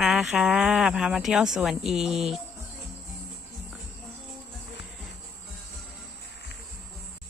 มาค่ะ พามาเที่ยวสวนอีก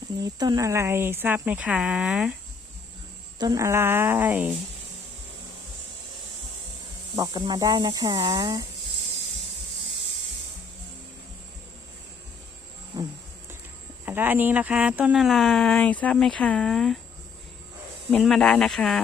อันนี้ต้นอะไรทราบไหมคะ ต้นอะไร บอกกันมาได้นะคะอืมแล้วอันนี้ล่ะคะ ต้นอะไรทราบไหมคะ เม้นมาได้นะคะ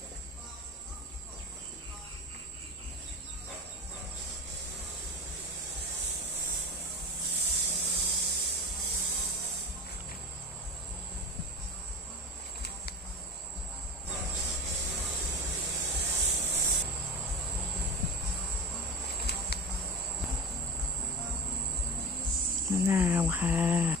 มะนาวค่ะ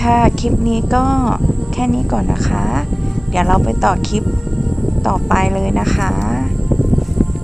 ค่ะ คลิปนี้ก็แค่นี้ก่อนนะคะ เดี๋ยวเราไปต่อคลิปต่อไปเลยนะคะ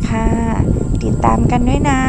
ค่ะ ติดตามกันด้วยนะ